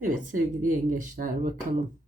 Evet sevgili yengeçler bakalım.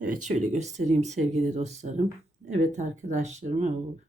Evet şöyle göstereyim sevgili dostlarım. Evet arkadaşlarım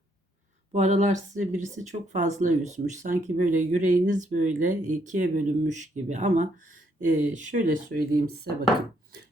bu aralar size birisi çok fazla üzmüş. Sanki böyle yüreğiniz böyle ikiye bölünmüş gibi ama e, şöyle söyleyeyim size bakın.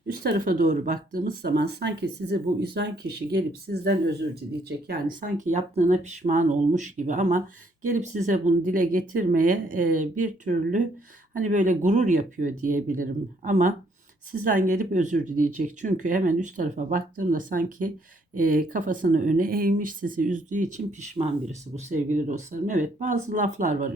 Üst tarafa doğru baktığımız zaman sanki sizi bu üzen kişi gelip sizden özür dileyecek. Yani sanki yaptığına pişman olmuş gibi ama gelip size bunu dile getirmeye e, bir türlü hani böyle gurur yapıyor diyebilirim. Ama sizden gelip özür dileyecek. Çünkü hemen üst tarafa baktığımda sanki e, kafasını öne eğmiş sizi üzdüğü için pişman birisi bu sevgili dostlarım. Evet bazı laflar var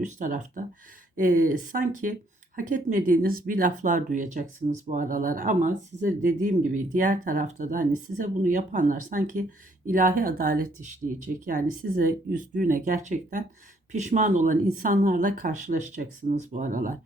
üst tarafta. E, sanki hak etmediğiniz bir laflar duyacaksınız bu aralar ama size dediğim gibi diğer tarafta da hani size bunu yapanlar sanki ilahi adalet işleyecek. Yani size üzdüğüne gerçekten pişman olan insanlarla karşılaşacaksınız bu aralar.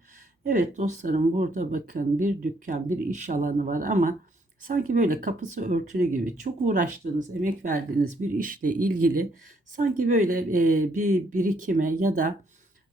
Evet dostlarım burada bakın bir dükkan bir iş alanı var ama sanki böyle kapısı örtülü gibi çok uğraştığınız emek verdiğiniz bir işle ilgili sanki böyle e, bir birikime ya da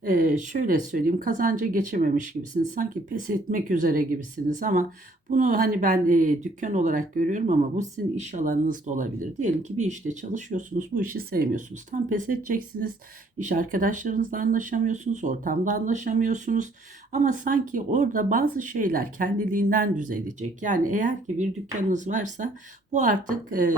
e, şöyle söyleyeyim kazanca geçememiş gibisiniz. Sanki pes etmek üzere gibisiniz ama bunu hani ben e, dükkan olarak görüyorum ama bu sizin iş alanınız da olabilir. Diyelim ki bir işte çalışıyorsunuz, bu işi sevmiyorsunuz. Tam pes edeceksiniz. İş arkadaşlarınızla anlaşamıyorsunuz, ortamda anlaşamıyorsunuz. Ama sanki orada bazı şeyler kendiliğinden düzelecek. Yani eğer ki bir dükkanınız varsa bu artık e,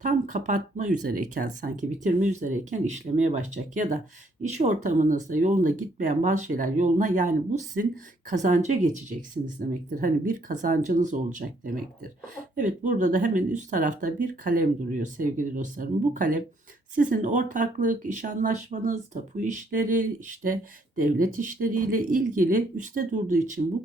tam kapatma üzereyken sanki bitirme üzereyken işlemeye başlayacak ya da iş ortamınızda yolunda gitmeyen bazı şeyler yoluna yani bu sizin kazanca geçeceksiniz demektir. Hani bir kazancınız olacak demektir. Evet burada da hemen üst tarafta bir kalem duruyor sevgili dostlarım. Bu kalem sizin ortaklık, iş anlaşmanız, tapu işleri, işte devlet işleriyle ilgili üstte durduğu için bu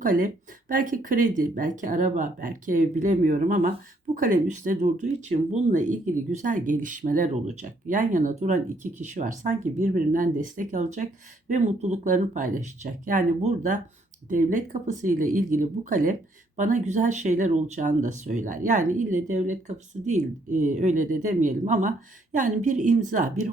kalem belki kredi, belki araba, belki ev bilemiyorum ama bu kalem üstte durduğu için bununla ilgili güzel gelişmeler olacak. Yan yana duran iki kişi var. Sanki birbirinden destek alacak ve mutluluklarını paylaşacak. Yani burada devlet kapısı ile ilgili bu kalem bana güzel şeyler olacağını da söyler. Yani ille devlet kapısı değil e, öyle de demeyelim ama yani bir imza, bir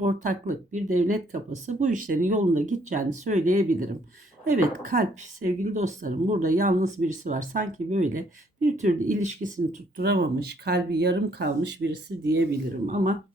ortaklık, bir devlet kapısı bu işlerin yolunda gideceğini söyleyebilirim. Evet kalp sevgili dostlarım burada yalnız birisi var. Sanki böyle bir türlü ilişkisini tutturamamış, kalbi yarım kalmış birisi diyebilirim ama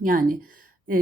yani e,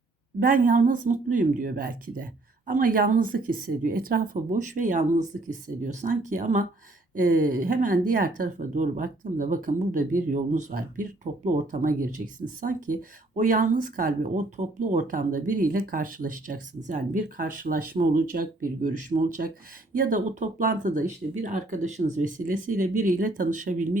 ben yalnız mutluyum diyor belki de. Ama yalnızlık hissediyor. Etrafı boş ve yalnızlık hissediyor sanki ama e, hemen diğer tarafa doğru baktığımda bakın burada bir yolunuz var. Bir toplu ortama gireceksiniz. Sanki o yalnız kalbi o toplu ortamda biriyle karşılaşacaksınız. Yani bir karşılaşma olacak, bir görüşme olacak ya da o toplantıda işte bir arkadaşınız vesilesiyle biriyle tanışabilme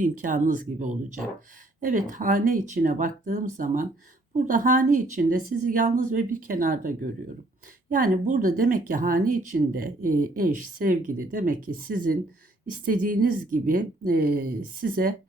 imkanınız gibi olacak. Evet hane içine baktığım zaman Burada hane içinde sizi yalnız ve bir kenarda görüyorum. Yani burada demek ki hane içinde eş, sevgili demek ki sizin istediğiniz gibi e, size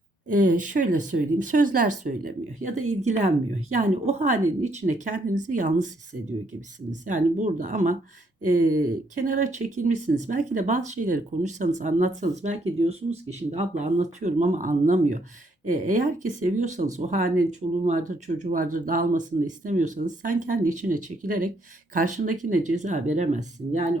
e, şöyle söyleyeyim sözler söylemiyor ya da ilgilenmiyor. Yani o halin içine kendinizi yalnız hissediyor gibisiniz. Yani burada ama e, kenara çekilmişsiniz. Belki de bazı şeyleri konuşsanız anlatsanız belki diyorsunuz ki şimdi abla anlatıyorum ama anlamıyor. E, eğer ki seviyorsanız o hanenin çoluğu vardır, çocuğu vardır dağılmasını da istemiyorsanız sen kendi içine çekilerek karşındakine ceza veremezsin. Yani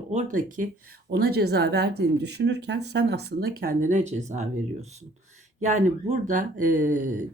oradaki ona ceza verdiğini düşünürken sen aslında kendine ceza veriyorsun. Yani burada e,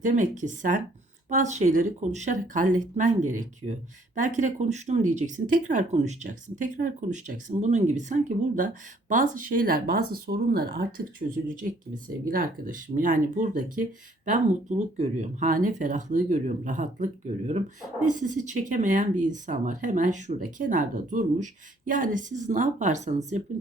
demek ki sen bazı şeyleri konuşarak halletmen gerekiyor. Belki de konuştum diyeceksin. Tekrar konuşacaksın. Tekrar konuşacaksın. Bunun gibi sanki burada bazı şeyler, bazı sorunlar artık çözülecek gibi sevgili arkadaşım. Yani buradaki ben mutluluk görüyorum. Hane ferahlığı görüyorum. Rahatlık görüyorum. Ve sizi çekemeyen bir insan var. Hemen şurada kenarda durmuş. Yani siz ne yaparsanız yapın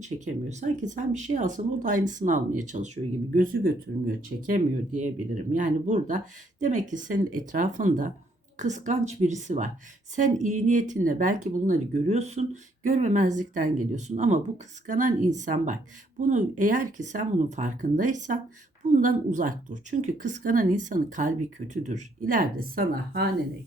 çekemiyor. Sanki sen bir şey alsan o da aynısını almaya çalışıyor gibi. Gözü götürmüyor, çekemiyor diyebilirim. Yani burada demek ki senin etrafında kıskanç birisi var. Sen iyi niyetinle belki bunları görüyorsun, görmemezlikten geliyorsun ama bu kıskanan insan bak. Bunu eğer ki sen bunun farkındaysan bundan uzak dur. Çünkü kıskanan insanın kalbi kötüdür. İleride sana, hanene,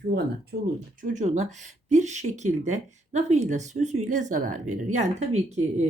yuvana, çoluğuna, çocuğuna bir şekilde lafıyla, sözüyle zarar verir. Yani tabii ki e,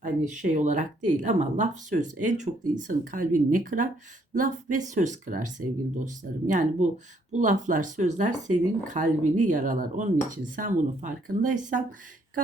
hani şey olarak değil ama laf söz en çok da insanın kalbini ne kırar? Laf ve söz kırar sevgili dostlarım. Yani bu bu laflar, sözler senin kalbini yaralar. Onun için sen bunun farkındaysan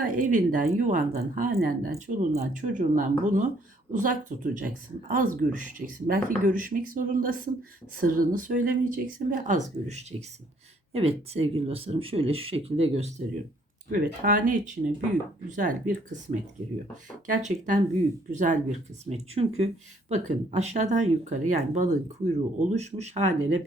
evinden, yuvandan, hanenden, çoluğundan, çocuğundan bunu uzak tutacaksın. Az görüşeceksin. Belki görüşmek zorundasın. Sırrını söylemeyeceksin ve az görüşeceksin. Evet sevgili dostlarım şöyle şu şekilde gösteriyorum. Evet hane içine büyük güzel bir kısmet giriyor. Gerçekten büyük güzel bir kısmet. Çünkü bakın aşağıdan yukarı yani balığın kuyruğu oluşmuş hanene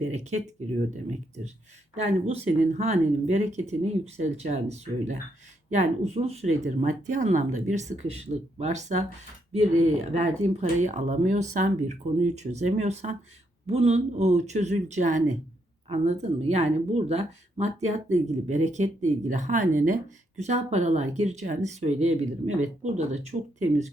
bereket giriyor demektir. Yani bu senin hanenin bereketinin yükseleceğini söyler. Yani uzun süredir maddi anlamda bir sıkışlık varsa, bir e, verdiğin parayı alamıyorsan, bir konuyu çözemiyorsan bunun çözüleceğini Anladın mı? Yani burada maddiyatla ilgili, bereketle ilgili hanene güzel paralar gireceğini söyleyebilirim. Evet burada da çok temiz,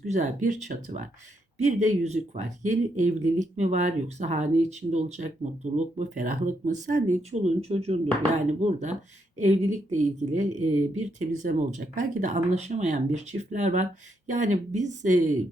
güzel bir çatı var. Bir de yüzük var. Yeni evlilik mi var yoksa hane içinde olacak mutluluk mu, ferahlık mı? Sen değil çoluğun çocuğundur. Yani burada evlilikle ilgili e, bir temizleme olacak. Belki de anlaşamayan bir çiftler var. Yani biz e,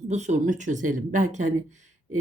bu sorunu çözelim. Belki hani e,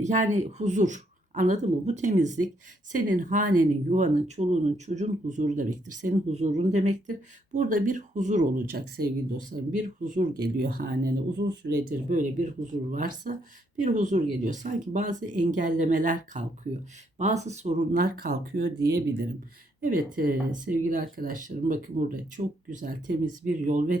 yani huzur, Anladın mı? Bu temizlik senin hanenin, yuvanın, çoluğunun, çocuğun huzuru demektir. Senin huzurun demektir. Burada bir huzur olacak sevgili dostlarım. Bir huzur geliyor hanene. Uzun süredir böyle bir huzur varsa bir huzur geliyor. Sanki bazı engellemeler kalkıyor. Bazı sorunlar kalkıyor diyebilirim. Evet e, sevgili arkadaşlarım bakın burada çok güzel temiz bir yol ve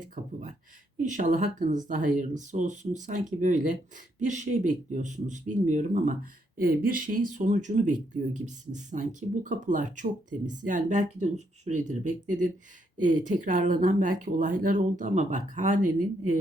kapı var. İnşallah hakkınızda hayırlısı olsun. Sanki böyle bir şey bekliyorsunuz bilmiyorum ama bir şeyin sonucunu bekliyor gibisiniz sanki. Bu kapılar çok temiz. Yani belki de uzun süredir bekledin. E, tekrarlanan belki olaylar oldu ama bak hanenin e,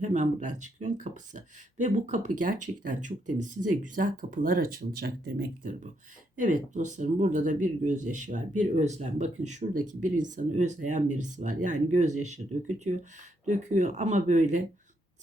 hemen buradan çıkıyorsun kapısı. Ve bu kapı gerçekten çok temiz. Size güzel kapılar açılacak demektir bu. Evet dostlarım burada da bir gözyaşı var. Bir özlem. Bakın şuradaki bir insanı özleyen birisi var. Yani gözyaşı dökütüyor, döküyor ama böyle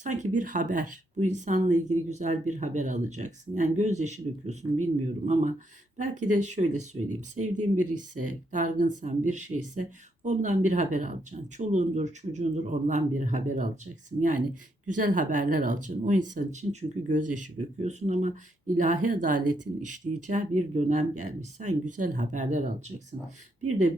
sanki bir haber, bu insanla ilgili güzel bir haber alacaksın. Yani gözyaşı döküyorsun bilmiyorum ama belki de şöyle söyleyeyim. Sevdiğin biri ise, dargınsan bir şeyse ondan bir haber alacaksın. Çoluğundur, çocuğundur ondan bir haber alacaksın. Yani güzel haberler alacaksın o insan için çünkü gözyaşı döküyorsun ama ilahi adaletin işleyeceği bir dönem gelmiş. Sen güzel haberler alacaksın. Bir de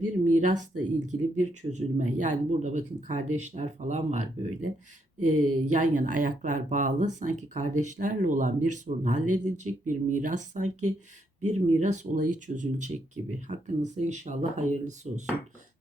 bir mirasla ilgili bir çözülme. Yani burada bakın kardeşler falan var böyle e, yan yana ayaklar bağlı sanki kardeşlerle olan bir sorun halledilecek bir miras sanki bir miras olayı çözülecek gibi. Hakkınızda inşallah hayırlısı olsun.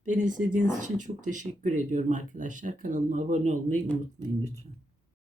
Beni izlediğiniz için çok teşekkür ediyorum arkadaşlar. Kanalıma abone olmayı unutmayın lütfen.